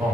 อ๋อ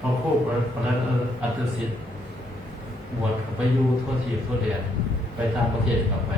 พอพูดเพราะนั้นอัตสิทธิ์บวชกับไปอยู่ทั่วทีทั่วเดียนไปตามประเทศกลับไป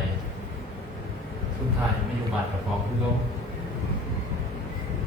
สุดท้ายไม่อยู่บาทกับของคือเขา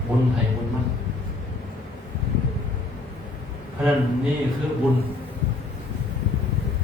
บุญไทยบุญมั่นเพราะนั้นนี่คือบุญ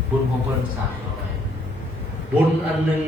บุญของคนสางเอาไว้บุญอันหนึ่ง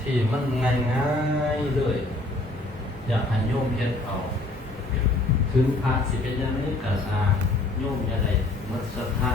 ที่มันง่ายๆเลย อยากให้โยมเฮ็ดเอา ถึงพระสิเป็นยังไงกระซาโยมย่าได้มัดศรัทธา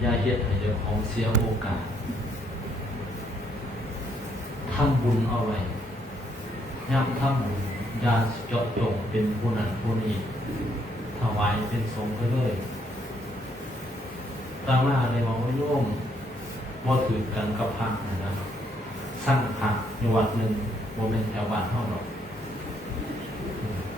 อยาเฮ็ดให้เจ้าของเสียโอกาสทำบุญเอาไว้ย่ำทำบุญยาเจาะจงเป็นผู้นั้นผู้นี้ถวายเป็นสงฆ์ไปเลยตามมาเลยบอกว่าโยมว่าถือกันกับพระนะนะสร้างพระอยู่วัดหนึ่งโมเมนแถวบ้านเท่าหรอก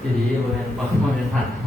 ทีนี้มันบอกว่าเป็นพันเน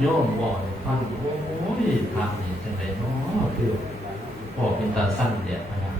โยมบอกฟังโอ้ยทำนี่จังไรเนาะคือบอกเป็นตาสั้นเดียวนะ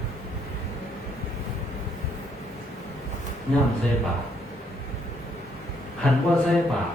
ย่ำใส่บาตรคันว่าใส่บาตร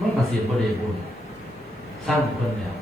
มันประเสิทธิ์บริบูรณ์สร้างคนแล้ว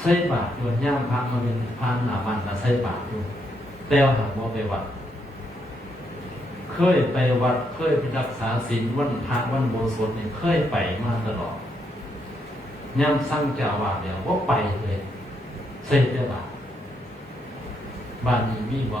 ใส่บาตรตัวย่ำพระมาเป็นพานหนามันแล้วใส่บาตรอยู่แต่ว่าหากว่าไปวัด เคยไปวัดเคยไปรักษาศีลวันพระวันโบสถเนี่ยเคยไปมาตลอดย่ำสร้างเจ้าวาสเดี๋ยวว่าไปเลยเสร็จได้บาทบ้านนี้มีบ่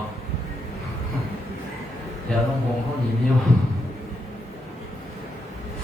เดี๋ยวหลวงพงเขาหนีมีบ่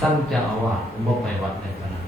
สร้างเจ้าอาวาสบ่ไปวัดเลยนาด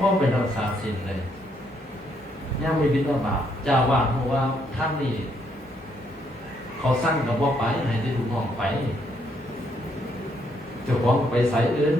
ว่าไปรักษาศีลเลยย่ำไม่บิณฑบาตเจ้าวาสเพราะว่าท่านนี่ เขาสร้างกับว่าไปให้ได้ลูกน้องไปเจ้าของไปสายอื่น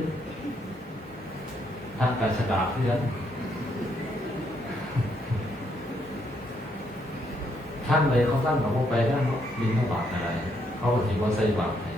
ทางการฉดาเพื่อนท่านเลยเขาสร้างกับว่าไปได้เนบินเขาบาทอะไร เขาก็ถือว่าใส่บาทให้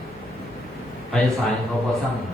ไปสายเขาก็สร้างน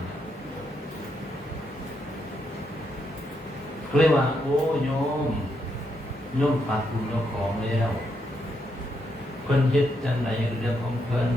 เรียกว่า โอ้โยมโยมปัดบุญเจ้าของแล้ว พิ่นเฮ็ดจังไหนเรื่องของเพิ่น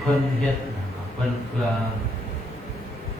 เพิ่นเฮ็ดนะครับเพิ่นเพื่อ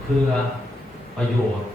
เพื่อประโยชน์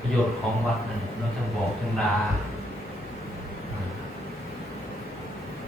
ประโยชน์ของวัดนั่นเราจะบอกจังดา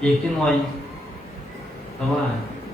อีกจังหน่อยแต่ว่า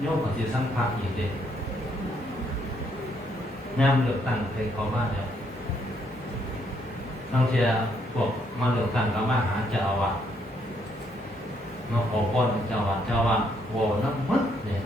โยมก็สิสังพระอีกเด้ยามเลือกตั้งเคยเข้ามาแล้วบางเทีพวกมาเลือกตั้งก็มาหาเจ้าอาวาส มาขอพรเจ้าว่าเจ้าว่าวอน้ำมัดเนี่ย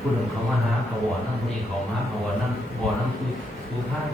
ผู้หนึ่งเขามาหากระวอน้ำผู้นี้เขามาหากระวอน้ำวอน้ำสู้สู้ท่าน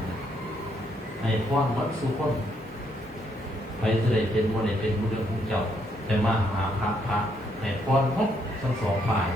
ให้พรมัดสู้คนไปจะได้เป็นวันไหนเป็นผู้เรื่องของเจ้า แต่มาหาพระพระให้พรมัดทั้งสองฝ่าย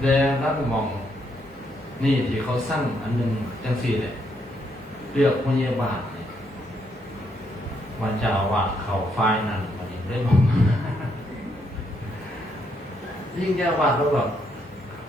แต่รัฐมองนี่ที่เขาสร้างอันหนึ่งจังสี่เลยเรียกพยาบาลเนี่ยวันเจ้าอาวาดเขาฝ่ายนั้น วันนี้ได้บอกยิ่งเจ้าวาดแล้วแบบ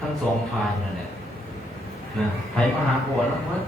ทั้งสองฝ่ายนั่นแหละนะไผมหาปวดแล้วมั้ง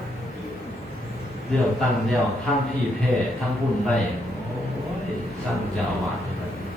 เรียวตั้งเดียวทั้งพี่แพ้ทั้งหุ่นได้โอ้ยสร้งเจ้าวาดเลยแบบนี้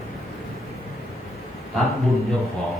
ตัดบุญเจ้าของ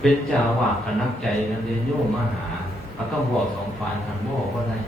เป็นเจ้าวาดกับนักใจกันเรียนโยมมาหาแล้วก็บอกสองฝ่ายทันบอกว่าได้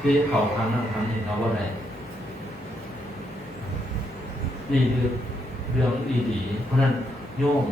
ที่เขาทำนั่นทำนี่เขาว่าได้ นี่คือเรื่องดีๆเพราะฉะนั้นโยม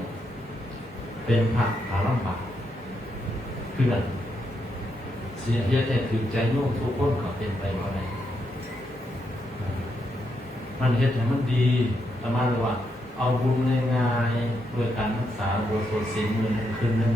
เป็นพระขาลำบากเพื่อนเสียเยอะแต่ถือใจโยมทุกคนก็เป็นไปเพราไรมันเฮ็ดให้มันดีประมาณว่า เอาบุญง่ายๆด้วยการรักษาบทสวดศีลมือหนึ่งคืนหนึ่ง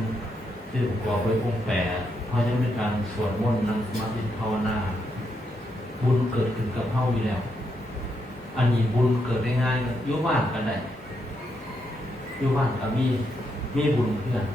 ที่ประกอบไว้องค์แปดเพราะยังเป็นการสวดมนต์นั่งสมาธิภาวนา บุญเกิดขึ้นกับเฮาอยู่แล้ว อันนี้บุญเกิดได้ง่ายอยู่บ้านกันได้อยู่บ้านก็มีมีบุญเพื่อน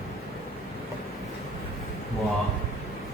บอก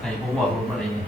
ไอ้พวกบอกบุญอะไรเนี่ย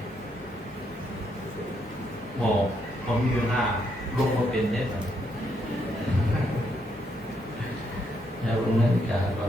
บอกผมมีเวลาลงมาเป็นเนี่ยแล้วลงนาฬิกาก็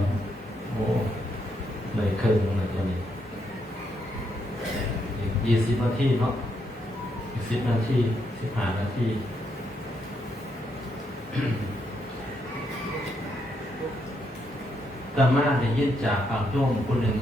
โอ้เลยครึ่งเลยตัวนี้ยี่สิบนาทีเนาะอีกสิบนาทีสิบห้านาที แต่มาได้ยินจากปากโยมคนหนึ่ง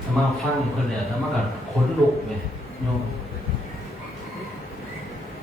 แต่มาฟังคนเนี่ยแต่มากับขนลุกเลยโยม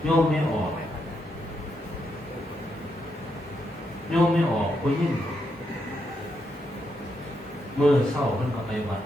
โยมไม่ออกโยมไม่ออกก็ยิ่งเมื่อเศร้าเพิ่นก็ไปวัด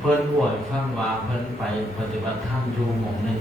เพิ่นบวชฟังว่าเพิ่นไปปฏิบัติธรรมอยู่หม่องหนึ่ง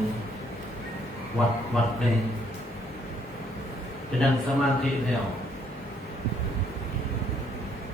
วัดวัดหนึ่งไปนั่งสมาธิแล้ว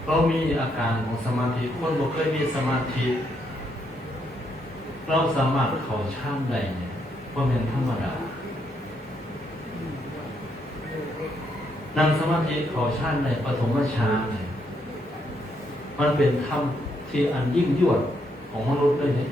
เรามีอาการของสมาธิคนบ่เคยมีสมาธิ เราสามารถเขาช่างได้เนี่ยเพราะเป็นธรรมดานั่งสมาธิเข้าช่างในปฐมฌานเนี่ยมันเป็นธรรมที่อันยิ่งยวดของมนุษย์เลยเนี่ย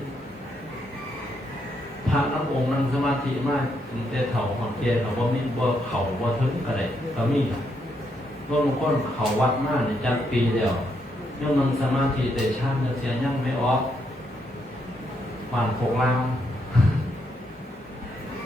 พระนักองค์นั่งสมาธิมาก ถึงแต่เถ่าหอนเกศเขาว่ามีบ่เขาบ่ถึงก็ได้ก็มีว่าบางคนเขาวัดมากเนี่ยจากปีเดียวย่อมนั่งสมาธิแต่ชาติเสียยังไม่ออกบานพกลาว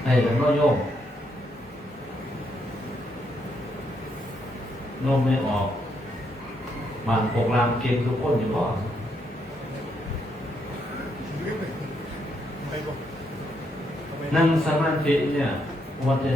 ไอ้แล้วก็โยมโยมไม่ออกบานพกลามเก่งทุกคนอยู่บ่ ไปบอกทำไม นั่งสมาธิเนี่ยว่าจะ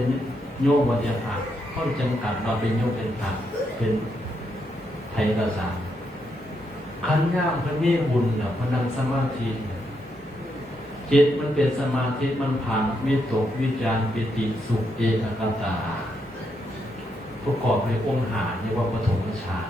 โยว่าจะผ่าข้อจำกัดเราเป็นโยเป็นผาเป็นไทยกษาขันย่ามพระมีบุญเนี่ยพนังสมาธิเนี่ยจิตมันเป็นสมาธิมันผ่านมิตกวิจารปิติสุขเอกกตาประกอบด้วยองค์หาเรียกว่าปฐมฌาน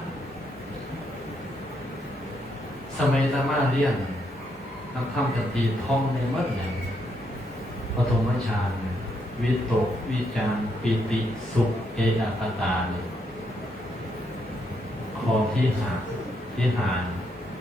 สมัยตามาเรียนนักธรรมจะตีท่องในมัดเนี่ย ปฐมฌานวิตกวิจารปิติสุขเอกคตาเลยขอที่หาที่หาน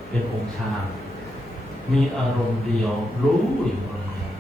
เป็นองค์ฌานมีอารมณ์เดียวรู้อยู่เดีย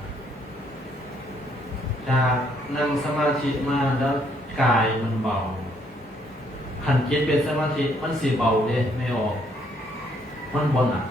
จากนั่งสมาธิมาแล้วกายมันเบาขันจิตเป็นสมาธิมันสีเบาเด้ไม่ออก มันบนอะ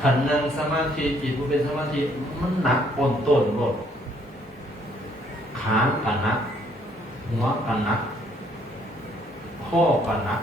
ขันนั่งสมาธิจิตผู้เป็นสมาธิมันหนักปนต้นรถขากันนัก หัวกันนัก ข้อกันนัก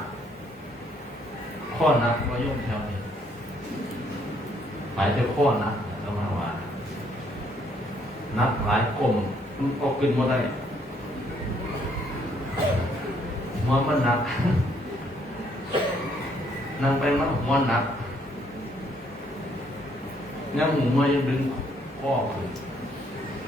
ข้อนักเราย่งแถวนี้ไปแต่ข้อนักแล้วมาว่านักหลายกลมมันออกขึ้นมาได้หัวมันหนักนั่งไปมันหัวหนัก งั้นหมูมายังดึงข้อขึ้น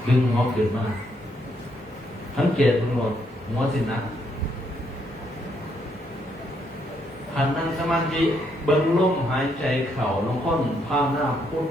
ดึงหัวขึ้นมาสังเกตมันหมดหัวสินะขันนั่งสมาธิเบิ้งลมหายใจเข่าลงค้นภาพหน้าพุท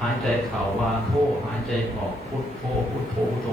หายใจเข่าวาโทหายใจออกพุทโธพุทโธพุทโธ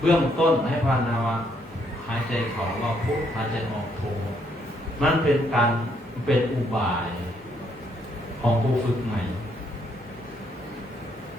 เบื้องต้นให้พานาวาหายใจเข่าวาพุทหายใจออกโธมันเป็นการเป็นอุบายของผู้ฝึกใหม่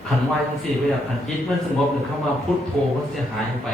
ขันไหวทั้งสี่ไปแล้วขันจิตมันสงบหรือเข้ามาพุทโธมันเสียหายไป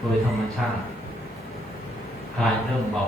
โดยธรรมชาติกายเริ่มเบา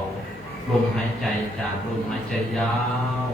ลมหายใจจากลมหายใจยาว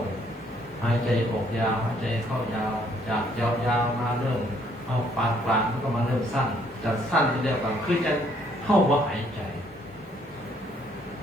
หายใจออกยาวหายใจเข้ายาว จากยาวยาวมาเริ่มเอาปานกลางมันก็มาเริ่มสั้น จากสั้นที่เรียกว่าคือจะเข้าว่าหายใจ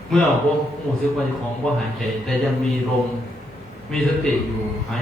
เมื่อวงหมู่ซึกวันของว่าหายใจ แต่ยังมีลมมีสติอยู่หาย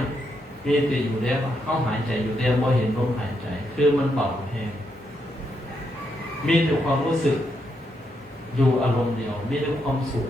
มีสติอยู่แล้วเข้าหายใจอยู่แล้วพอเห็นลมหายใจ คือมันเบาแห้งมีแต่ความรู้สึกอยู่อารมณ์เดียว มีแต่ความสุข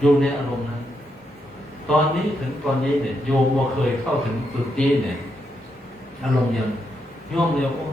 อยู่ในอารมณ์นั้น ตอนนี้ถึงตอนนี้เนี่ย โยมว่าเคยเข้าถึงจุดนี้เนี่ย อารมณ์ยังโยมเดียวโอ้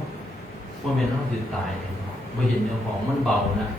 ว่าเป็นต้องติดตายเนี่ยไม่เห็นเจ้าของมันเบานะ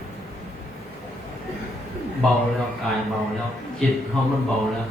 เบาแล้วกายเบาแล้ว จิตเขามันเบาแล้ว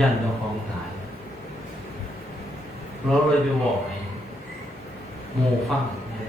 ยันเจ้าของตายเราเลยไปบอกให้หมูฟังเนี่ย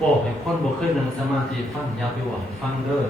บอกให้คนบอกขึ้นนั่งสมาธิฟังยาไปหวังฟังเด้อ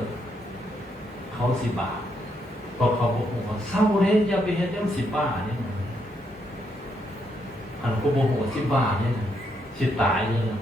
เขาสิบาทบอกเขาบอกว่าเศร้าเลยอย่าไปเฮ็ดเรื่องสิบ้าเนี่ยอันก็บอกว่าสิบ้าเนี่ยสิตายเนี่ยนะ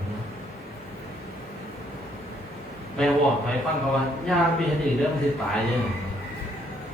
แม่บอกไปฟังเขาว่าย่าไปเฮ็ดอีกเรื่องสิตายเนี่ย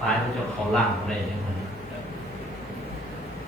ตายมันจะเขาล่างอะไรเนี่ยมัน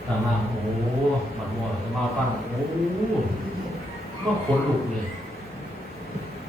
แต่มาโอ้มันมัวมาฟังโอ้ก็ขนลุกเลย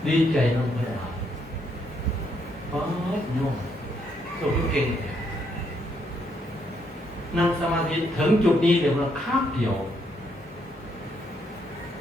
ดีใจน้องเพื่อนป๊าดโยมตัวเก่งเนี่ยนั่งสมาธิถึงจุดนี้เดี๋ยวมันคาบเดียว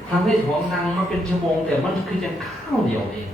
ทำให้ถวงนั่งมาเป็นชั่วโมงแต่มันคือจะข้าวเดียวเอง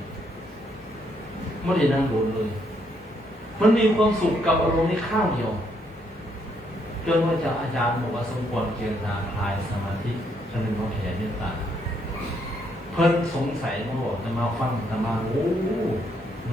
ไม่ได้นั่งโดนเลย มันมีความสุขกับอารมณ์นี้ข้าวเดียว จนว่าจะอาจารย์บอกว่าสมควรเจรนาคลายสมาธิฉันเป็นพระแผ่เมตตาเพิ่นสงสัยว่าบอกจะมาฟังจะมาโอ้โน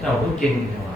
เจ้าก็เก่งใช่ไหม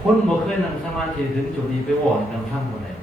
คนบ่เคยนั่งสมาธิถึงจุดนี้ไปวอนกันฟังหมดเลย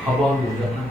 เขาบอกอยู่เรื่องนั้น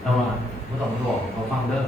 แต่ว่าไม่ต้องบอกเขาฟังเด้อ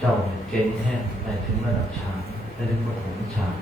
เจ้าเนี่ยเก่งแห้งแต่ถึงระดับฌานได้ถึงปฐมฌาน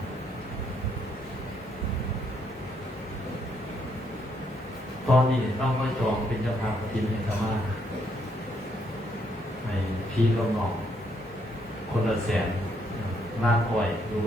ตอนนี้ต้องมาจองเป็นเจ้าภาพกฐินในธรรมาในพี่ก็นองคนละแสนล่างก่อยรู้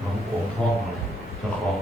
หนองโป่งท่องอะไรเจ้าของ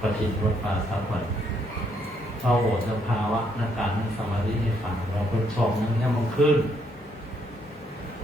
กฐินรถปลาสามวันเราโหวตสภาวะนักการนั่งสมาธิให้ฟังเราคนชมนั่งเนี่ยมันขึ้น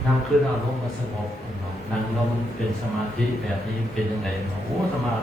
นั่งขึ้นเอาลงมาสงบนั่งล้วมันเป็นสมาธิแบบนี้เป็นยังไงเนาะโอ้สมา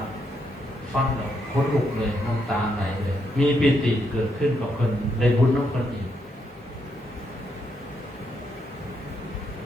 ฟังแล้วคนลุกเลยน้ำตาไหลเลย มีปิติเกิดขึ้นกับคนได้บุญน้ำคนอีก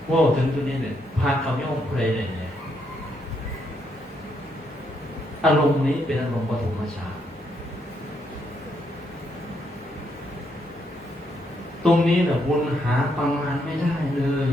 ว่าถึงจุดนี้เนี่ยพาคำย่อมเพลยเนี่ยอารมณ์นี้เป็นอารมณ์ปฐมฌานตรงนี้เนี่ยบุญหาประมาณไม่ได้เลย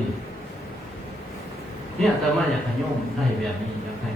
เนี่ยแต่มาอยากขย่มได้แบบนี้อยากให้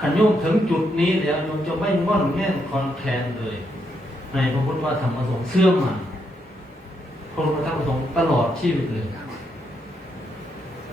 ขย่มถึงจุดนี้แล้วโยมจะไม่งอนแง่นคอนแคลนเลย ในพระพุทธว่าธรรมประสงค์เสื่อมมันพระพุทธธรรมประสงค์ตลอดชีวิตเลย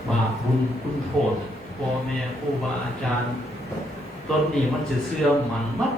บาปบุญคุณโทษพ่อแม่ครูบาอาจารย์ต้นนี้มันจะเสื่อมมันมัด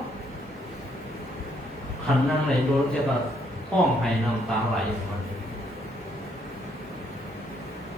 ขันนั่งในโดนจะแบบห้องไห้น้ำตาไหลออกมาเลย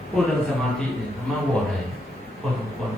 พูดเรื่องสมาธิเนี่ยธรรมะบวชเลย พอสมควร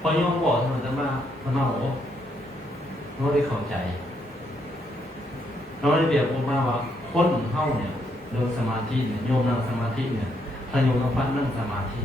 พอย่อมบอกธรรมะธรรมะธรรมะโอ้เราได้เข้าใจเราได้เปรียบออกมาว่าคนเฮ้าเนี่ยเรื่องสมาธิเนี่ยโยมนั่งสมาธิเนี่ยถ้าโยมกับพัดนั่งสมาธิ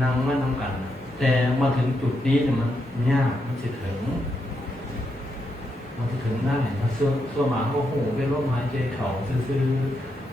นั่งไม่น้ำกัน แต่มาถึงจุดนี้เนี่ยมันยากมันสิถึงมันจะถึงได้ถ้าเสื้อเสื้อหมาเขาหูเป็นลมหายใจเขาซื่อ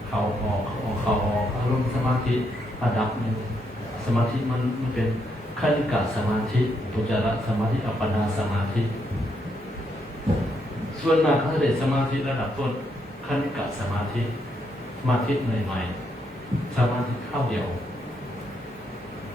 เขาออกเขาออกเขาออกอารมณ์สมาธิระดับหนึ่ง สมาธิมันมันเป็นขั้นกะสมาธิปุจจาระสมาธิอัปปนาสมาธิ ส่วนมากเขาจะได้สมาธิระดับต้นขั้นกะสมาธิสมาธิใหน่ๆสมาธิเข้าเดียว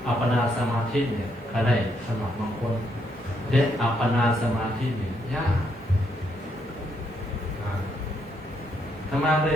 อัปปนาสมาธิเนี่ยก็ได้สำหรับบางคนแต่อัปปนาสมาธิเนี่ยยากธรรมาได้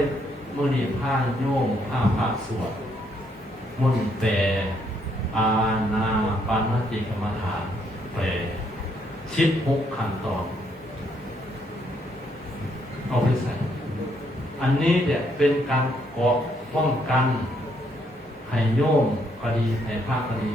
มือนีผ้าโยมผ้าผ้าสวดมุนแปล อาณาปานติกรรมฐานแปลชิดหกขั้นตอนเอาไปใส่อันนี้เนี่ยเป็นการเกาะป้องกันให้โยมก็ดีให้พระก็ดี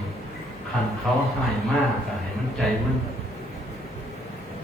ขันเขาหายมากก็ให้มันใจมัน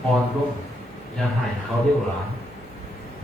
อ่อนลงอย่าหายเขาเรียวหลาน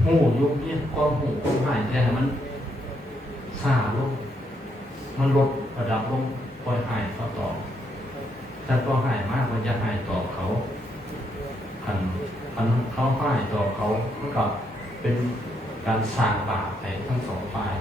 หูยุบเนี่ยความหูความหายใจให้มันซาลงมันลดระดับลง อยหายเขาต่อถ้าก็หายมากมันจะหายต่อเขาขันขันเขาหายต่อเขาเท่ากับเป็นการสร้างบาปไปทั้งสองฝ่าย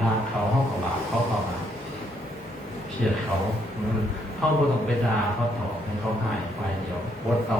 นาเขาเข้ากับบาปเขากับบาปเพียดเขาเข้าบ่ต้องไปด่าเขาต่อให้เขาหายไปเดี๋ยวอดเอา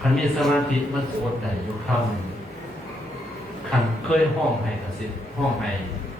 คันมีสมาธิมันอดได้อยู่ข้าวหนึ่งคันเคยห้องไห้กสิบห้องไห้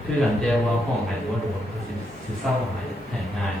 คือกันแจ้ว่าห้องไห้หรือว่าโดนกสิสิเศร้าหายหายง่าย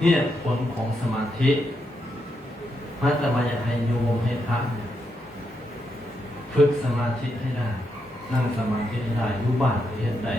เนี่ยผลของสมาธิ พระจะมาอยากให้โยมให้พระเนี่ยฝึกสมาธิให้ได้ นั่งสมาธิให้ได้อยู่บ้านเห็นได้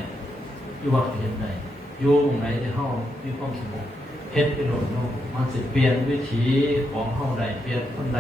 อยู่วัดเห็นได้อยู่ตรงไหนที่เข้ามีความสงบเฮ็ดไปโหลดโลกมันสิเปลี่ยนวิถีของเข้าใดเปลี่ยนคนใด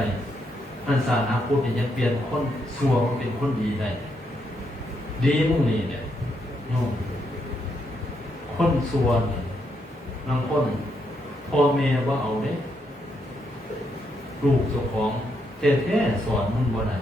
อันศาสนาพุทธเนี่ยยังเปลี่ยนคนชั่วมาเป็นคนดีได้ ดีมุ่งนี่เนี่ยโยม คนชั่วนบางคนพ่อแม่ว่าเอาเด้ลูกเจ้าของแท้ๆสอนมันบ่ได้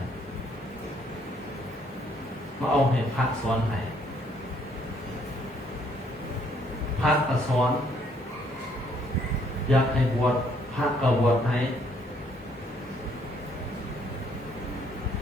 มาเอาให้พระสอนให้พระก็สอน อยากให้บวชพระก็บวชให้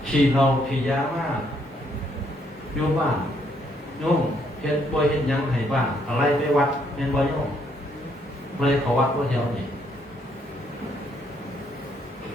ขี่เราขี่ยามากโยมบ้านโยม ฮ็ดบ่เฮ็ดยังให้บ้างอะไรไปวัดแม่นบ่โยมเลยเขาวัดว่าแถวนี้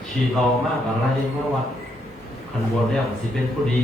ขี่เรามากอะไรมาวัดคันบวชแล้วสิเป็นผู้ดี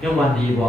โยมวันดีบ่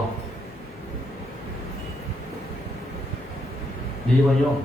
ดีบ่โยม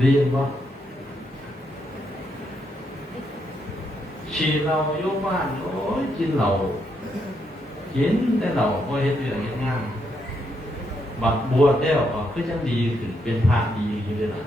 ดีบ่ชีเราโยกบ้านโอ้ยกินเหล้ากินแต่เหล้าก็เฮ็ดเรื่องเฮ็ดงาน บักบวชแล้วก็คือจังดีขึ้นเป็นพระดีอยู่เลยล่ะ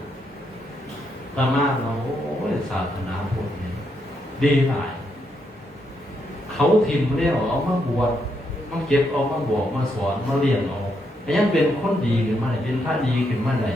ตามาเราโอ้ยศาสนาพุทธเนี่ยดีหลาย เขาทิมแล้วเอามาบวชมาเก็บเอามาบอกมาสอนมาเรียนเอาแต่ยังเป็นคนดีขึ้นมาเป็นพระดีขึ้นมาได้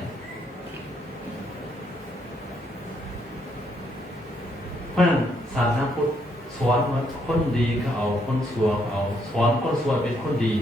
เพราะฉะนั้นศาสนาพุทธสอนว่าคนดีก็เอาคนสัวก็เอา สอนคนสัวเป็นคนดี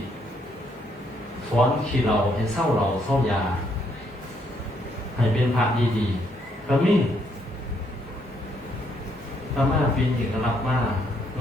สอนขี้เราให้เศร้าเราเศร้ายา ให้เป็นพระดีๆก็มีพระมาปีนี้ก็รับมา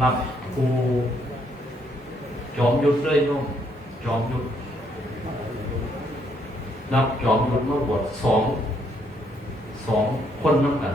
รับครูจอมยุทธเลยโน้มจอมยุทธรับจอมยุทธมาบวชสองสองคนน้ำกัน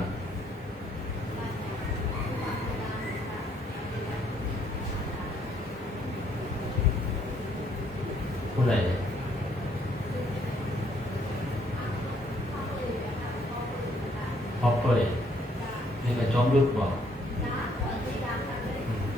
ผู้ใดพอเปิดนี่ก็จอมยุทธบอก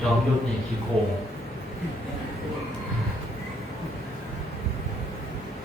อืมจอมยุทธนี่ขี้โกง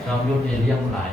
จอมยุทธนี่เลี้ยงหลาย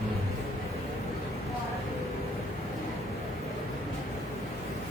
อืม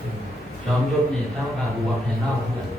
อืมยุทธนี่เท่ากับบวชให้เล่าเพื่อน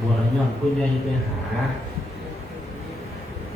บัวย้อนผู้ใหญ่ไปหา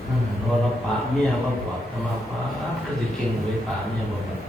อ่ารอเราปะเมียบ่กอดทำมาปะก็สิเก่งไว้ปะเมียบ่กอด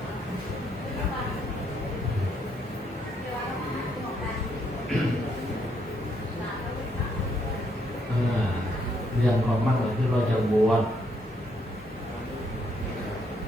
เออเรื่อง คือเราจะบวช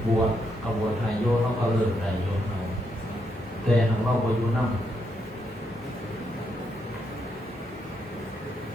บวชกับบวชไทยโยเขาก็เลิกไทยโยเราแต่ทางเราบวอยู่น้ำ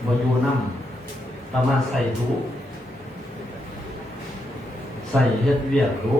บอยู่น้ำตามาใส่รู้ใส่เฮ็ดเวียกรู้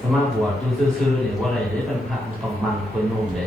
สมาบวชดูซื่อๆเนี่ยว่าอะไรได้เป็นพระต้องมันคนโน้มเด้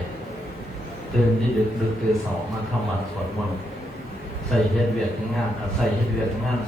ตื่นที่ดึกดึกตื่นสองมาเข้าวัดสวดมนต์ ใส่เฮ็ดเวียกทั้งงานใส่เฮ็ดเวียกทั้งงาน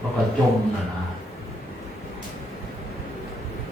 แล้วก็จมน่ะนะ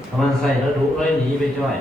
ตามาใส่แล้วรู้เลยหนีไปจ้อย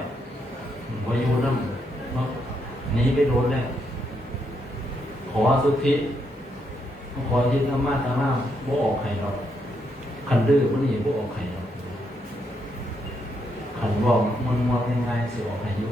บอยู่น้ำเนาะหนีไปโดนแล้วขอสุทธิขอยึดอำนาจอำนาจบ่ออกไข่หรอกขันดื้อมันนี่บ่ออกไข่หรอกขันบอกมันมองยังไงสิออกไข่ยุ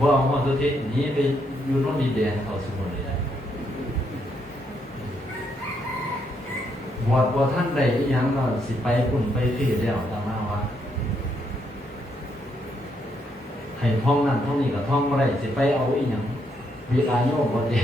ว่าเอามาสุทธิหนี้ไปอยู่โน่นดีแดนเขาสมุนเลยได้ บวชบวชท่านใดอีหยังก็สิไปปุ่นไปที่แล้วตามมาว่าให้ท่องนั่นท่องนี่ก็ท่องบ่ได้สิไปเอาอีหยังมีอาโยมบ่ดี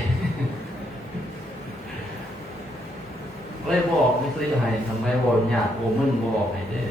เลยบอกไม่ซื้อให้ทำไมบอกอยากโอมึนบอกให้ได้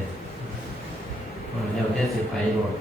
มันเดี๋ยวแค่สิไปรถ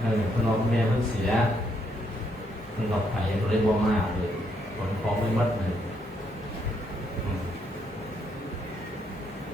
เออคุณน้องแม่มันเสียมันหลอกไปเลยบ่มากเลยผลของไม่มัดเลยอืม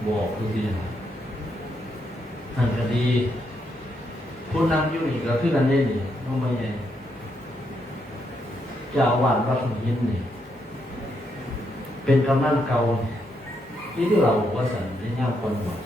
บอกคือดีนะทางคดีผู้นำอยู่นี่ก็คือกันได้นี่น้องไม่ใหญ่จ้าอาวาดวัดหลวงยินนี่เป็นกำนันเก่านี่ที่เราว่าสันได้ยางคนบวช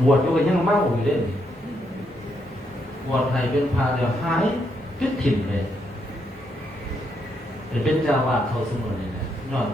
บวชอยู่กันยังเมาอยู่เล่นบวชไทยเป็นพาเดียวหายพิดถิ่มเลยแต่เป็นเจ้าวาดเท่าเสมอเลยนะยอด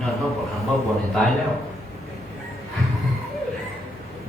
ยอดเขาบอกทำว่าบวชให้ตายแล้ว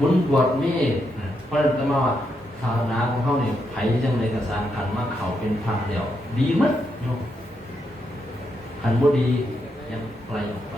บุญบวชมีเพราะฉะนั้นจะมาว่าศาสนาของเขาเนี่ยไผ่จังเลยกับสางขันมาเขาเป็นพาเดียว ดีมั้ยโยมขันบ่ดียังไกลออกไป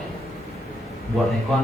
บวชในก้อน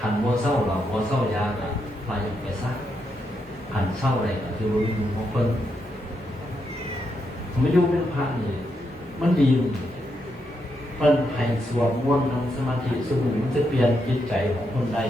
ขันบัวเศร้าเราบัวเศร้ายากะลายออกไปซะขันเศร้าอะไรก็คือรู้อยู่ของเพิ่นผมไม่ยุ่งเป็นพระนี่มันดีเพิ่นให้สวดมนต์ทำสมาธิสมุนมันจะเปลี่ยนจิตใจของคนได้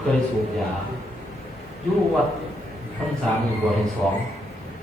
เคยสูบยายู่วัดทั้งสามมีบวชทั้งสอง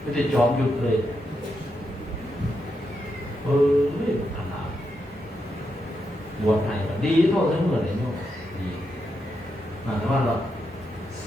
ไม่ได้จอมหยุดเลยเออเฮ้ยขนาดบวชให้ดีเท่าเสมอเลยโยมดีหมายถึงว่าเรา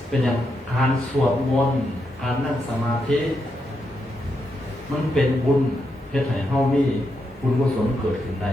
เป็นอย่างการสวดมนต์การนั่งสมาธิ มันเป็นบุญเฮ็ดให้เฮามีบุญกุศลเกิดขึ้นได้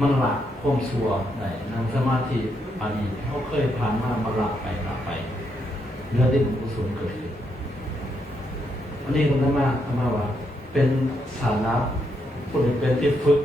มันหละ ความชั่วได้นั่งสมาธิอันนี้เขาเคยผ่านมามาละไปละไปเรื่องที่บุญกุศลเกิดขึ้นอันนี้ก็ได้มาทำมาว่า เป็นสาระคนเป็นที่ฝึก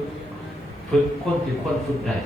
ฝึกคนที่คนฝึกได้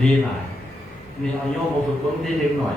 ดีหน่อยนี่อายมมาฝึกคนที่เล็กหน่อย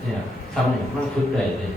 เนี่ยทำเนี่ยมันฝึกได้เลย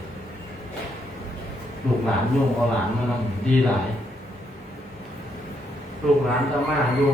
ลูกหลานโยมเอาหลานมานำดีหลาย ลูกหลานจะมาอยู่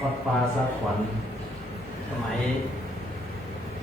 วัดปาสักขวัญสมัย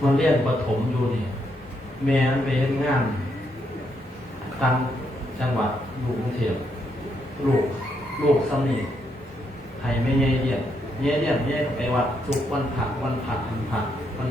มันเรียนประถมอยู่นี่แม่ไปเฮ็ดงานตั้งจังหวัดอยู่กรุงเทพลูกลูกสำนีให้ไม่เงี้ยเรียนเงี้ยเรียนเงี้ยไปวัดทุกวันผักวันผักวันผักวัน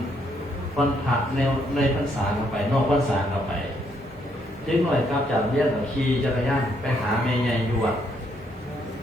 วันผักในในพรรษาก็ไป นอกพรรษาก็ไปเล็กหน่อยกลับจากเรียนก็ขี่จักรยานไปหาแม่ใหญ่อยู่วัด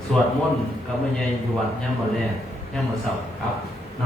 สวดมนต์กับแม่ใหญ่อยู่วัดย่ำมาแรกย่ำมาเสาร์ครับน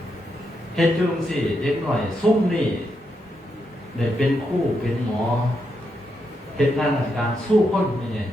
ำเฮ็ดจุงสิเด็กหน่อยซุ่มนี่ได้เป็นครู่เป็นหมอเฮ็ดงานราชการสู้คนไม่ใหญ่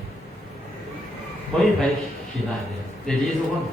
เฮ้ยไปขี้ได้เลยเดี๋ยวดีทุกคน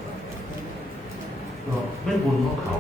เป็นบุญของเขา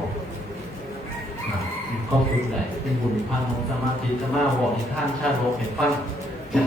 อ่าเขาฝึกได้เป็นบุญพันของสมาธิสมาบอกให้ท่านชาติโลกเห็นฟัง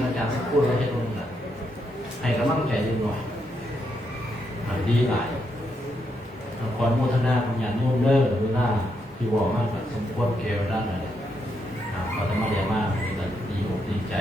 อาจารย์พูดแล้วเฮ็ดลงน่ะให้กำลังใจเล็กหน่อย ดีหลายขออนุโมทนาของญาติโยมเลิศหรือหน้าที่บอกมากแบบสมควรเกลด้านอะไหนอ่าขอธรรมเรียมากมีแต่ดีอกดีใจ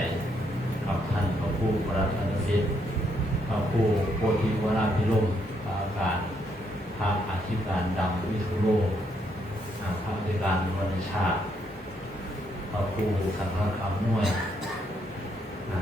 กับท่านพระผู้ประราชนสิทธิ์พระผู้โพธิวราพิโรมพระอาการพระอธิการดำวิทุโลพระอธิการวันชาติพระผู้สังฆคำนวยอ่า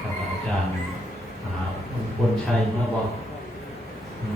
ท่านอาจารย์มหาคนชัยมื่อบอก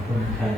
คนไทย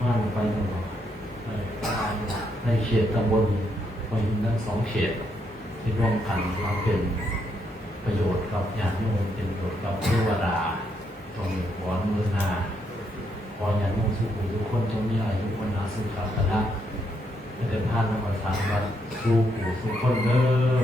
ว่างไปตลอดในเขตตำบลไปทั้งสองเขต ที่ร่วมกันมาเป็นประโยชน์กับญาติโยมเป็นประโยชน์กับเทวดาตรงหัวมือนาขอญาติโยมสุขุทุกคนจงมีอายุวันนาสุขภาละจะได้พานนมัสารวัดสู่ผู้สุขคนเด้อ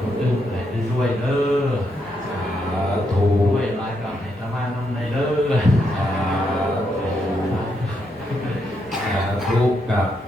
คนอื่นไหนได้ด้วยเด้อสาธุ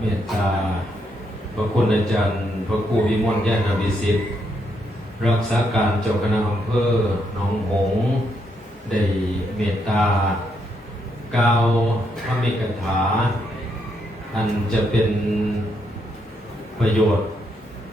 เมตตา พระคุณอาจารย์ พระครูวิมลญาณวิสิทธิ์รักษาการเจ้าคณะอำเภอหนองหงส์ได้เมตตากล่าวพระเมกถา อันจะเป็นประโยชน์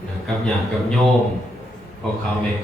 นะกับญาติกับโยมพอเขาเมฆ